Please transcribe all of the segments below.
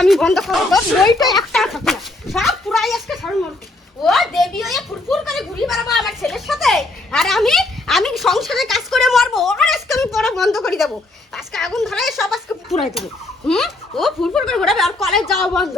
আমি বন্ধ করব। তোর বইটা একটা থাকবে না। সব পুরাই আজকে সারণ মারবো। ও দেবী হয়ে ফুরফুর করে ঘুরি বেড়াবো আমার ছেলের সাথে। আর আমি আমি সংসারে কাজ করে মরবো। আর আজকে আমি পড়া বন্ধ করে দেবো। আজকে আগুন ধরে সব আজকে পুরাই দেবো। হুম? ও ফুরফুর করে ঘোরাবে আর কলেজ যাওয়া বন্ধ।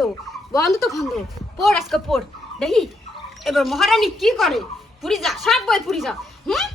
বন্ধ তো বন্ধ। পড় আজকে, পড়। দেখি, এবার মহারানী কি করে? পুরি যা, সব বই পুরি যা। হুম?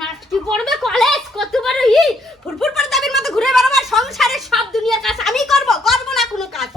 নাটকি পড়বে কলেজ? করতে পারো ই। ফুরফুর করে দাবির মতো ঘুরে বেড়াবো আর সংসারের সব দুনিয়ার কাজ আমি করব করব না কোনো কাজ।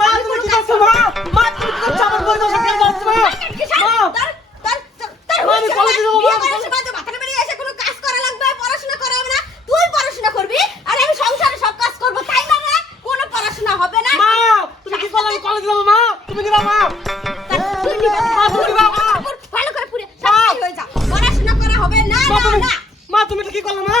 না, মা না, তুমি না। মা তুমি এটা কি করলে মা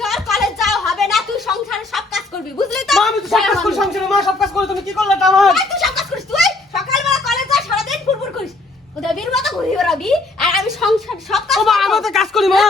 তোর কলেজ যাওয়া হবে না, তুই সংসারে সব কাজ করবি, বুঝলি তো? মা আমি তো সব কাজ করি সংসারে মা সব কাজ করি তুমি কি করলে এটা আমার এই তুই সব কাজ করিস, তুই সকালবেলা কলেজ যা, সারাদিন ফুরফুর করিস। ওদের বীর মতো ঘুরে বেড়াবি, আর আমি সংসার সব কাজ ও মা করব। আমি তো কাজ করি মা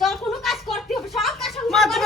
তোর কোনো কাজ করতে হবে সব কাজ মা সংসার তুমি করতে বইগুলো করতে হবে না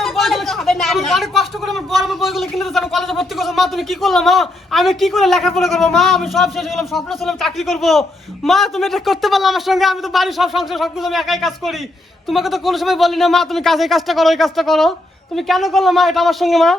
আমি না। অনেক কষ্ট করে আমার বড় বইগুলো কিনে আমি কলেজে ভর্তি করছি। মা তুমি কি করলে মা? আমি কি করে লেখাপড়া করব? মা আমি সব শেষ স্বপ্ন ছিলাম চাকরি করব। মা তুমি এটা করতে পারলে আমার সঙ্গে আমি তো বাড়ির সব সংসার সব কিছু আমি একাই কাজ করি। তোমাকে তো কোনো সময় বলি না মা তুমি কাজ এই কাজটা করো এই কাজটা করো। তুমি কেন করলে মা এটা আমার সঙ্গে মা?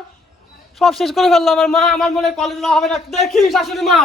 সব শেষ করে ফেলল আমার মা আমার মনে হয় কলেজে হবে না। দেখি শাশুড়ি মা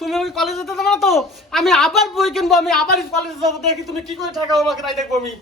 তুমি ওই কলেজে যেতে দেবো তো? আমি আবার বই কিনবো আমি আবার কলেজে যাব দেখি তুমি কি করে ঠেকাবো আমাকে তাই দেখব আমি।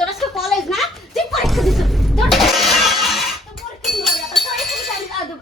তোর আজকে কলেজ না? তুই পরীক্ষা দিছ তোর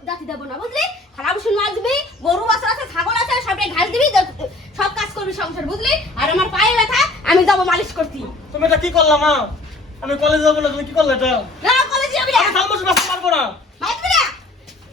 জাতি দেবো না বুঝলি? খারাপ শুন মাজবি গরু বাছুর আছে ছাগল আছে সবটাই ঘাস দিবি সব কাজ করবি সংসার বুঝলি? আর আমার পায়ে ব্যথা আমি যাব মালিশ করতে। তুমি এটা কি করলা মা? আমি কলেজে যাব না তুমি কি করলে এটা? না কলেজে যাবি না। আমি সাল বছর পারব না। মারবি না।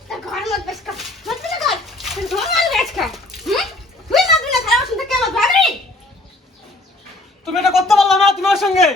তোর ঘর মত কর মারবি না ঘর। তোর ঘর মত হুম? তুই মারবি না খারাপ শুনতে কেন ভাবি তুমি এটা করতে পারলা না তোমার সঙ্গে?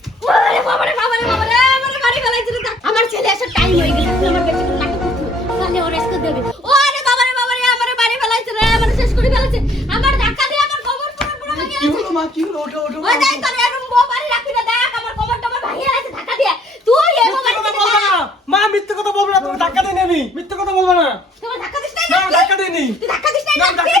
ওরে বাবারে বাবারে বাবারে আমারে বাড়ি ফেলাইছিল আমার ছেলে এসে টাইম হয়ে গেছে এখন আমার বেঁচে কোনো নাটক করতে তাহলে ওর রেস্ট দেবে। ওরে বাবারে বাবারে আমারে বাড়ি ফেলাইছে রে আমারে শেষ করে ফেলেছে। আমার ধাক্কা দিয়ে আমার কবর পুরো পুরো ভাঙিয়ে কি হলো মা কি হলো? ওটা ওটা ওই তাই তোর এরকম বউ বাড়ি না দেখ আমার কবর টবর ভাঙিয়ে গেছে ধাক্কা দিয়ে তুই এরকম মিথ্যে বাড়ি কথা বলব না মা মিথ্যে কথা বলব না তুমি ধাক্কা দিয়ে নেবি মিথ্যে কথা বলব না তোমার ধাক্কা দিস নাই না নাকি? ধাক্কা দিইনি তুই ধাক্কা দিস নাই না নাকি? ধাক্কা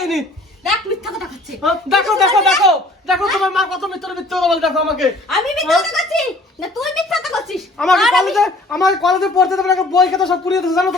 দিইনি দেখ মিথ্যা কথা করছে হ্যাঁ, দেখো দেখো দেখো দেখো তোমার মা কত মিথ্যে মিথ্যে কথা বলে দেখো আমাকে আমি মিথ্যা কথা করছি না তুই মিথ্যা কথা করছিস আমাকে আর আমি- কলেজে আমার কলেজে পড়তে দেবে না বই খাতা সব পুড়িয়ে দিয়েছে জানো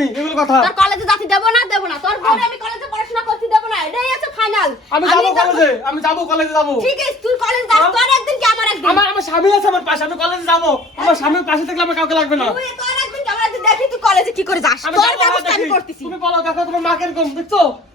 তোমাকে এগুলো কথা। তোর কলেজে যাতে দেবো না দেবো না। তোর বোন আমি কলেজে পড়াশোনা করতে দেবো না। এটাই আছে ফাইনাল আমি যাব কলেজে আমি যাব কলেজে যাব। ঠিক আছে তুই কলেজ যাস হ্যাঁ? তোর একদিন কি আমার একদিন? আমার আমার স্বামী আছে আমার পাশে আমি কলেজে যাব। আমার স্বামীর পাশে থাকলে আমার কাউকে লাগবে না। তুই তোর একদিন কি আমার একদিন দেখি তুই কলেজে কি করে যাস? তোর ব্যবস্থা আমি করতেছি। তুমি বলো দেখো তোমার মাকে এরকম দেখছ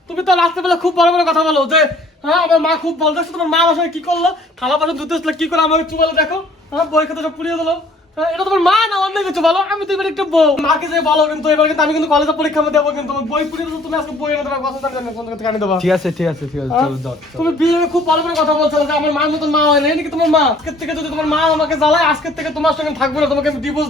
তুমি তো রাত্রেবেলা খুব বড় বড় কথা বলো যে হ্যাঁ আমার মা খুব বল দেখছ তোমার মা আমার সঙ্গে কি করল? থালা পাশে আসলে কি করে আমাকে চুবালো দেখো? হ্যাঁ বই খাতা সব পুড়িয়ে দিলো। হ্যাঁ, এটা তোমার মা না অন্য কিছু বলো। আমি তো এবার একটু বউ। মাকে যে বলো কিন্তু এবার কিন্তু আমি কিন্তু কলেজে পরীক্ষা দেবো কিন্তু বই দিলো তুমি আজকে বই এনে দেবো কথা জানি কোন থেকে আনি দেবো। ঠিক আছে ঠিক আছে ঠিক আছে হ্যাঁ? চলো যাও তুমি বিয়ে খুব ভালো করে কথা বলছো যে আমার মার মতন মা হয় না নাকি তোমার মা? আজকের থেকে যদি তোমার মা আমাকে জ্বালায় আজকের থেকে তোমার সঙ্গে থাকব না তোমাকে আমি ডিভোর্স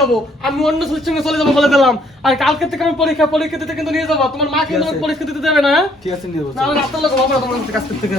দেবো। আমি অন্য ছেলের সঙ্গে চলে যাব বলে দিলাম। আর কালকের থেকে আমি পরীক্ষা পরীক্ষা দিতে কিন্তু নিয়ে যাব। তোমার মাকে কিন্তু পরীক্ষা দিতে দেবে না হ্যাঁ? ঠিক আছে নিয়ে যাব, না লোক হব তোমার কাছ থেকে।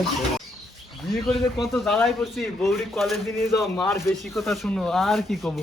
বিয়ে করে যে কত জ্বালাই করছি বৌরি কলেজে নিয়ে যাও মার বেশি কথা শুনো আর কি কব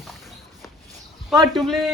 ও টুমলি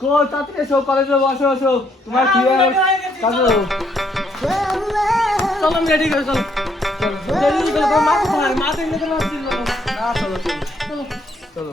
কো তাড়াতাড়ি এসো কলেজে বসো বসো তোমার কি হ্যাঁ, আর কাজে চলো। চলো রেডি করে চলো। রেডি করে তোমার মা কোথায়? মা দেখলে তোমার আসছিল না। না চলো চলো। চলো।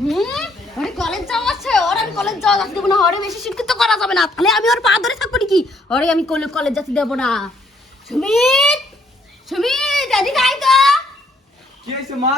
হুম? ওরে কলেজ যাওয়া আছে? ওর আমি কলেজ যাওয়া দেবো না। ওরে বেশি শিক্ষিত করা যাবে না। তাহলে আমি ওর পা ধরে থাকব নাকি? ওরে আমি কলে- কলেজ যাতে দেবো না। সুমিত! আয় তো। কি হয়েছে মা?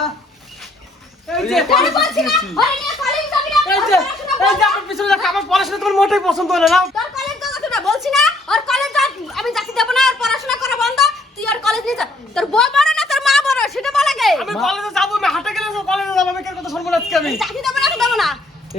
এই যে কেন বলছি না ওরে নিয়ে কলেজ যাবি না এই যে এই যে বন্ধ। আমার পিছনে দেখো আমার পড়াশোনা তোমার মোটেই পছন্দ হয় না। না তোর কলেজ যাওয়া না বলছি না ওর কলেজ যা আমি যাতে দেবো না ওর পড়াশোনা করা বন্ধ। তুই ওর কলেজ নিয়ে যা। তোর বউ বড় না তোর মা বড় সেটা বল আগে। আমি কলেজে যাব আমি হাটে গেলে কলেজে যাব আমি কেন কথা শুনব না আজকে আমি? যাতে দেবো না তো দেবো না।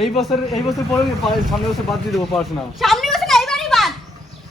এই বছর এই বছর পরে সামনের বছর বাদ দিয়ে দেবো পড়াশোনা। সামনে বসে না এইবারই বাদ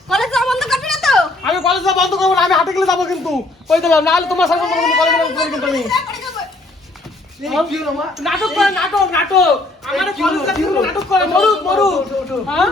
কলেজ যাওয়া বন্ধ করবি না তো আমি কলেজ বন্ধ করব আমি হাটে গেলে যাব কিন্তু। ওই দিলাম নাহলে তোমার সঙ্গে কলেজে কিন্তু আমি নাটক করে নাটক নাটক। আমার? নাটক করে মরুক মরুক। হ্যাঁ?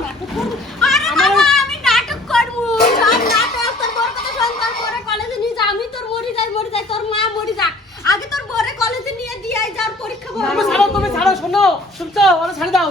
আমি নাটক করব। সব নাটক তোর বড় কথা শোন তোর পরে কলেজে নিয়ে যা। আমি তোর মরি যাই মরি যাই তোর মা মরি যাক। আগে তোর বরে কলেজে নিয়ে দিয়ে আই যার পরীক্ষা ছাড়ো তুমি ছাড়ো শোনো শুনছো? ওরা ছেড়ে দাও।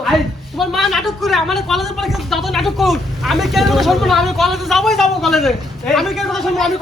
তোমার মা নাটক করে আমাদের কলেজে পরীক্ষা যত নাটক করুন আমি কেন কথা শুনব না? আমি কলেজে যাবোই যাব কলেজে আমি কেন কথা শুনব? আমি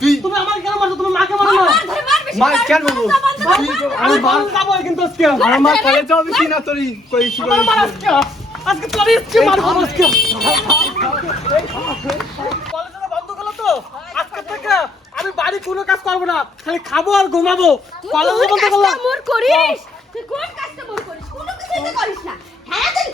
তুই তুমি আমার কেন মারছো? তুমি মাকে মারো না। মার ধরে মার বেশি মা, কেন বলব? মার, মার, মার, তুই মার, তো- মার, আমি আমার মা- কলেজে যাবোই কিন্তু আজকে। আমার মা কলেজে যাবে কি না তোরই কই কি আমার আজকে। আজকে তোর ইচ্ছে মারবো আজকে। কলেজে বন্ধ করল তো। আজকে থেকে আমি বাড়ি কোনো কাজ করব না খালি খাব আর ঘুমাবো। কলেজে বন্ধ করলাম। মোর করিস? তুই কোন কাজটা মোর করিস? করিস না। হ্যাঁ, তুই।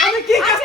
আমি কি করি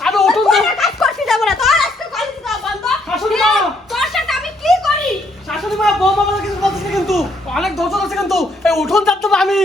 আমি তোর উঠোন কাজ করতে যাব না। তোর আজকে কলেজে যাওয়া বন্ধ। শাশুড়ি মা। তোর সাথে আমি কি করি? শাশুড়ি মা বৌমা বলে কিছু বলতেছে কিন্তু অনেক দরকার আছে কিন্তু এই উঠোন হবে আমি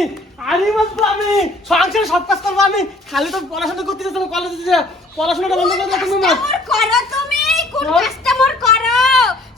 আড়ি মাসবো আমি সংসারে সব কাজ করব আমি খালি তো পড়াশোনা করতে যাচ্ছি না কলেজে পড়াশোনাটা বন্ধ করে তুমি মা করো তুমি। কোন হ্যাঁ? কাজটা মোর করো?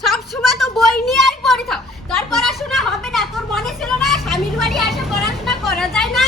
সব সময় তো বই নিয়েই পড়ে থাও। তোর পড়াশোনা হবে না। তোর মনে ছিল না স্বামীর বাড়ি এসে পড়াশোনা করা যায় না?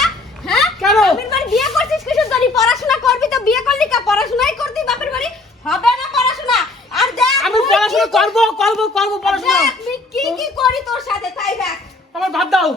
হ্যাঁ? কেন? স্বামীর বাড়ি বিয়ে করছিস কিসের জন্য? পড়াশোনা করবি তো বিয়ে করলি কা? পড়াশোনাই করতি বাপের বাড়ি? হবে না পড়াশোনা। আর দেখ, আমি তুই পড়াশোনা কি- করব করব করব পড়াশোনা দেখ, তুই কি কি করি তোর সাথে তাই দেখ আমার ভাত দাও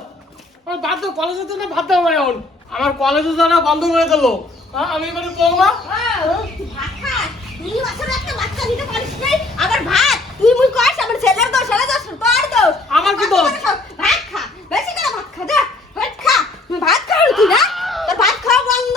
দাও কলেজের জন্য ভাবতে হবে এখন। আমার কলেজের জন্য বন্ধ করে দিলো হ্যাঁ আমি এবারে বৌমা আমার তুই ভাত খাস তুই বছরে একটা বাচ্চা দিতে পারিস নাই আবার ভাত তুই মুই কইস আমার ছেলের দোষ ছেলে দোষ তোর দোষ আমার কি দোষ? ভাত খা বেশি করে ভাত খা যা ভাত খা তুই ভাত খাও তুই না তোর ভাত খাওয়া বন্ধ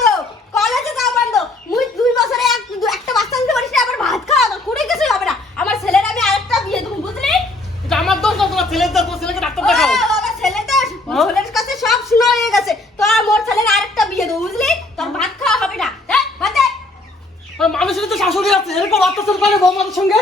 কলেজে যাওয়া বন্ধ মুই দুই বছরে এক দু- একটা বাচ্চা দিতে পারিস না আবার ভাত খাওয়া তোর কোনো কিছুই হবে না আমার ছেলের আমি আরেকটা বিয়ে দেবো বুঝলি এটা আমার দোষ না তোমার ছেলের দোষ তোমার ছেলেকে ডাক্তার দেখাও ও বাবা, ছেলে দোষ। মোর হ্যাঁ? ছেলের কাছে সব শোনা হয়ে গেছে তোর আর মোর ছেলের আরেকটা বিয়ে দেবো বুঝলি তোর ভাত খাওয়া হবে না হ্যাঁ ভাত দে। আর মানুষের তো শাশুড়ি আছে এরকম অত্যাচার করে বৌমাদের সঙ্গে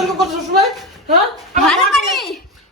সঙ্গে করছ সবসময় হ্যাঁ? ভালো মা-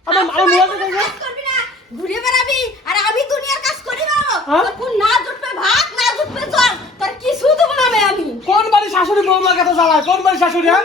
আমার আমার সময় মেয়ে কোনো দেখে কাজ করবি না, ঘুরে বেড়াবি আর আমি দুনিয়ার কাজ করি না। হ্যাঁ? তোর কোন না জুটবে ভাত না জুটবে জল তোর কিছু দেবো না আমি। কোন বাড়ি শাশুড়ি বৌমা কথা জ্বালায়? কোন বাড়ি শাশুড়ি হ্যাঁ?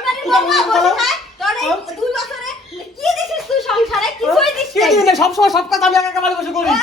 তোর এই হ্যাঁ? দুই বছরে কি দিছিস তুই সংসারে? কিছুই দিস কি নাই। দিই না, সবসময় সব কাজ আমি একা একা বাড়ি বসে করি আহ,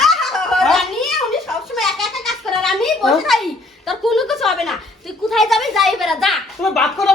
রানী, উনি সবসময় একা একা কাজ করে আর আমি বসে থাকি তোর কোনো কিছু হবে না তুই কোথায় যাবি যাই বেড়া যা তুমি বাদ করো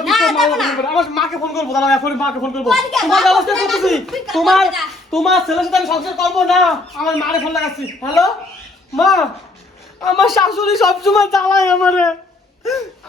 আমার করব মাকে ফোন করব দাঁড়াও এখন মাকে ফোন করব। তোমার ব্যবস্থা করতেছি। লাগাবি, তুই কাজ তোমার না। তোমার ছেলের সাথে আমি সংসার করব না। আমার মারে ফোন লাগাচ্ছি। হ্যালো? মা আমার শাশুড়ি সবসময় জ্বালায় আমারে।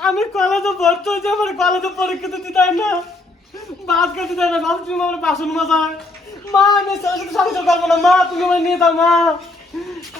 আমি কলেজে ভর্তি হয়েছি আমার কলেজে পরীক্ষা দিতে দেয় না। বাদ করতে দেয় না সবসময় আমার বাসন মাজায় মা আমি ছেলের সাথে সংসার করব না। মা তুমি আমার নিয়ে যাও মা।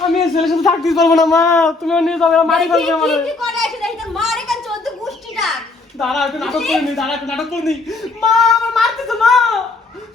আমি ছেলের সাথে থাকতে পারব না মা। তুমি আমার নিয়ে যাও মারি দেখি ফেলবে কি আমারে কি করে এসে দেখি তোর মার এখান চোদ্দ গোষ্ঠী ডাক দাঁড়া একটু নাটক করে নি দাঁড়া একটু নাটক করে নি। মা আমার মারতেছে মা।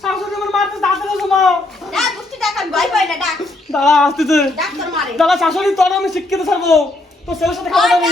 শাশুড়ি আমার মারতেছে তাড়াতাড়ি এসো মা। ডাক গোষ্ঠী ডাক আমি ভয় পাই না ডাক। দাঁড়া আসতেছে। ডাক তোর মারে। দাঁড়া শাশুড়ি তোর আমি শিক্ষিত ছাড়বো। তোর ছেলের সাথে খাওয়া যাবি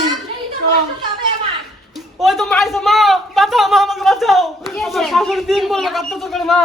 ওই তো মাইছে মা। বাঁচাও মা আমাকে বাঁচাও। আমার শাশুড়ি দিন বলে কাঁদতে করে মা।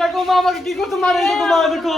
দেখো মা আমাকে কি করতে মারে দেখো মা দেখো।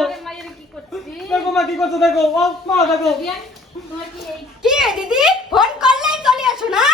দেখো মা কি করছে দেখো। ও মা দেখো। কি দিদি? ফোন করলেই চলে আসো না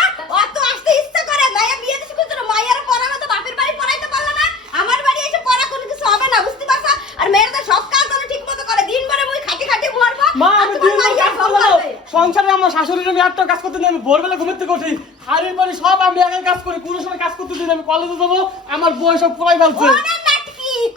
অত আসতে ইচ্ছা করে মায়া বিয়ে দিছি কিন্তু মায়ের পড়ানো তো বাপের বাড়ি পড়াইতে পারল না আমার বাড়ি এসে পড়া কোনো কিছু হবে না বুঝতে পারছ আর মেয়েরা তো সব কাজ করে ঠিক মতো করে দিন ভরে মুই খাটি খাটি মরবো মা আর আমি তোমার দিন মাইয়া কাজ ফোন করব করবে। সংসারে আমার শাশুড়ির আমি একটা কাজ করতে আমি ভোরবেলা ঘুমিতে করছি হাড়ির পরে সব আমি একা কাজ করি কোনো সময় কাজ করতে আমি কলেজে যাব আমার বই সব পড়াই ফেলছে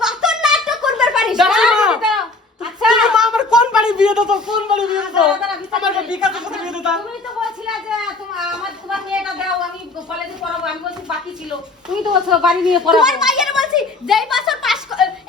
কত নাটক করবার পারিস? দেখো না? মা, আচ্ছা। তুমি আমার কোন বাড়ি বিয়ে দিত কোন বাড়ি বিয়ে দিত? দাঁড়া, দাঁড়া, আমার বিকাশের সাথে বিয়ে তুমি তো বলছিলে যে আমার তোমার মেয়েটা দাও আমি কলেজে পড়াবো আমি বলছি বাকি ছিল। তুমি তো বলছো বাড়ি নিয়ে পড়াবো। তোমার মাইয়ের বলছি যেই বছর পাস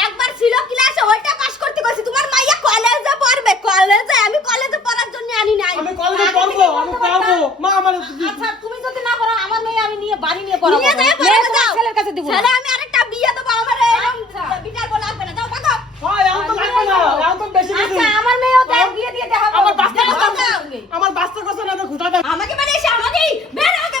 একবার ছিল ক্লাসে ওইটা পাস করতে কইছি তোমার মাইয়া কলেজে পড়বে কলেজে আমি কলেজে পড়ার জন্য আনি নাই আমি কলেজে পড়ব আমি পড়াবো মা আমার আচ্ছা তুমি যদি না পড়াও আমার মেয়ে আমি নিয়ে বাড়ি নিয়ে পড়াবো নিয়ে যাই মেয়ে পড়াতে তোমার দাও ছেলের কাছে দিব ছেলে আমি আরেকটা বিয়ে দেবো আমার আচ্ছা। বিটার বলা লাগবে না দাও বাবা হয় এখন তো লাগবে না এখন তো বেশি বেশি আচ্ছা আমার মেয়েও তাই বিয়ে দিয়ে দেখাবো আমার বাচ্চা দেখাবো কথা সঙ্গে। আমার বাচ্চা কথা না ঘুটা দেয় আমাকে বাড়ি এসে আমাকেই বের আগে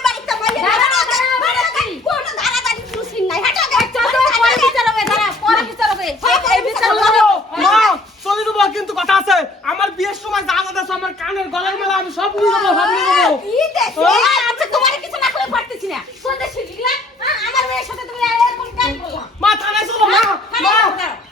বাড়িতে মাইয়া দাঁড়া, দাঁড়া দাঁড়া, দাঁড়া দাঁড়া, কোনো দাঁড়া দাঁড়ি সুসিন নাই হাঁটো আগে আচ্ছা তো পরে বিচার হবে দাঁড়া পরে বিচার হবে এই বিচার চলে হবে যাব, মা চলে যাব কিন্তু কথা আছে আমার বিয়ের সময় যা কথা আছে আমার কানের গলার মেলা আমি সব নিয়ে যাব সব নিয়ে যাব কি দেখি এই, আচ্ছা তোমার কিছু না করে পারতেছি না কোন দেশে লিখলা হ্যাঁ, আমার মেয়ের সাথে তুমি এরকম কেন করলা মা থানায় চলো মা মা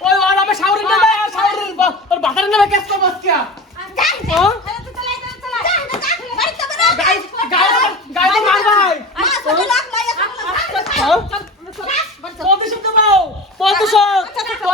ওই ওর আমার শাওরের নামে শাওরের ওর বাতারের নামে কেস করব আজকে যাই হ্যাঁ? চলো তো চলে চলে চলে যা না যা বাড়িতে বেরো গাই গাই গাই তো মার ভাই মা ছোট লোক মাইয়া ছোট হ্যাঁ? লোক প্রতিশোধ দেবো প্রতিশোধ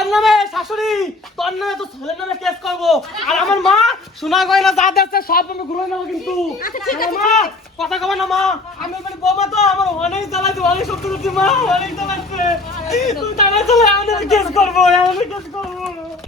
তোর নামে শাশুড়ি তোর নামে তো ছেলের নামে কেস করব। আর আমার মা সোনা গয়না যা দেখছে সব আমি ঘুরে নেব কিন্তু। আচ্ছা, মা কথা কবে না মা। আমি বৌমা তো আমার অনেক জ্বালাইছে অনেক শক্তি করছি মা। অনেক জ্বালাইছে চলে আমি কেস করব আমি কেস করব।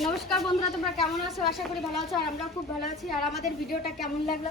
নমস্কার বন্ধুরা তোমরা কেমন আছো? আশা করি ভালো আছো আর আমরা খুব ভালো আছি। আর আমাদের ভিডিওটা কেমন লাগল?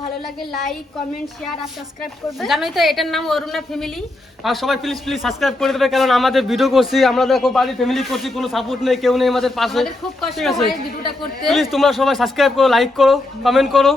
ভালো লাগে লাইক কমেন্ট শেয়ার আর সাবস্ক্রাইব করবে। জানোই তো এটার নাম অরুণা ফ্যামিলি আর সবাই প্লিজ প্লিজ সাবস্ক্রাইব করে দেবে কারণ আমাদের ভিডিও করছি আমরা দেখো বাড়ি ফ্যামিলি করছি কোনো সাপোর্ট নেই কেউ নেই আমাদের পাশে। আমাদের খুব কষ্ট ঠিক আছে? হয় ভিডিওটা করতে। প্লিজ তোমরা সবাই সাবস্ক্রাইব করো লাইক করো কমেন্ট করো।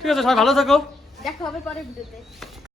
ঠিক আছে সবাই ভালো থাকো। দেখা হবে পরের ভিডিওতে